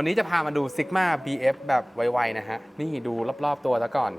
วันนี้จะพามาดู Sigma BF แบบไวๆนะฮะ นี่ดูรอบๆตัวซะก่อน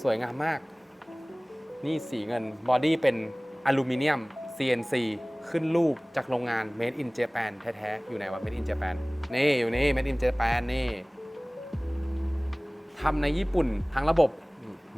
สวยงามมาก นี่สีเงินบอดี้เป็นอลูมิเนียม CNC ขึ้นรูปจากโรงงาน Made in Japan แท้ๆ อยู่ไหนวะ Made in Japan นี่ อยู่นี่ Made in Japan นี่ทำในญี่ปุ่นทั้งระบบ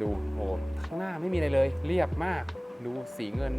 ดูโอ้ข้างหน้าไม่มีอะไรเลย เรียบมาก ดูสีเงิน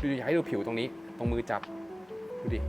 ดูอยากให้ดูผิวตรงนี้ ตรงมือจับ ดูดิ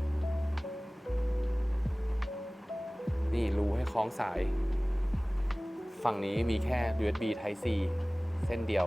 นี่รูให้คล้องสาย ฝั่งนี้มีแค่ USB Type C เส้นเดียว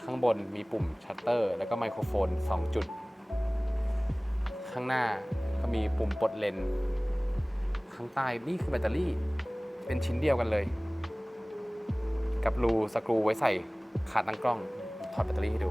ข้างบนมีปุ่มชัตเตอร์ แล้วก็ไมโครโฟน 2 จุด ข้างหน้าก็มีปุ่มปลดเลนส์ข้างใต้นี่คือแบตเตอรี่ เป็นชิ้นเดียวกันเลย กับรูสกรูไว้ใส่ขาตั้งกล้อง ถอดแบตเตอรี่ให้ดู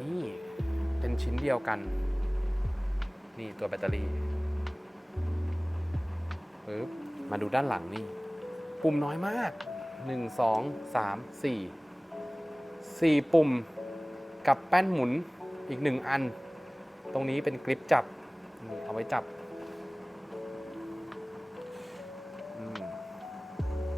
นี่ เป็นชิ้นเดียวกัน นี่ตัวแบตเตอรี่ ปึ๊บมาดูด้านหลังนี่ ปุ่มน้อยมาก 1 2 3 4 4 ปุ่มกับแป้นหมุนอีก 1 อัน ตรงนี้เป็นกริปจับนี่เอาไว้จับ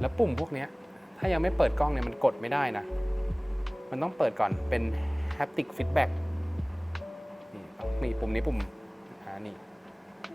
แล้วปุ่มพวกนี้ถ้ายังไม่เปิดกล้องเนี่ยมันกดไม่ได้นะ มันต้องเปิดก่อนเป็น haptic feedback นี่นี่ปุ่มนี้ปุ่มอ่านี่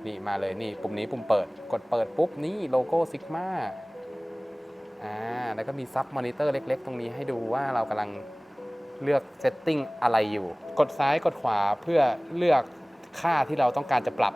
นี่มาเลยนี่ปุ่มนี้ปุ่มเปิด กดเปิดปุ๊บนี่โลโก้ซิกมาอ่าแล้วก็มีซับมอนิเตอร์เล็ก ๆ ตรงนี้ให้ดูว่าเรากำลังเลือกเซตติ้งอะไรอยู่ กดซ้ายกดขวาเพื่อเลือกค่าที่เราต้องการจะปรับ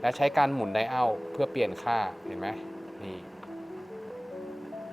และใช้การหมุนไดเอาเพื่อเปลี่ยนค่าเห็นไหมนี่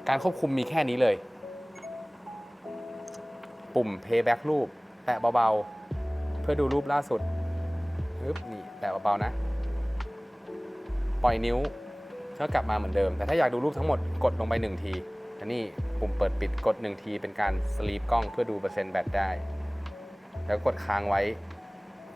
การควบคุมมีแค่นี้เลย ปุ่ม playback รูป แตะเบา ๆ เพื่อดูรูปล่าสุด ปึ๊บนี่แตะเบาๆนะ ปล่อยนิ้วก็กลับมาเหมือนเดิม แต่ถ้าอยากดูรูปทั้งหมดกดลงไป 1 ทีอันนี้ปุ่มเปิดปิดกด 1 ทีเป็นการสลีปกล้องเพื่อดูเปอร์เซ็นต์แบตได้ แล้วกดค้างไว้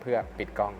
เพื่อปิดกล้อง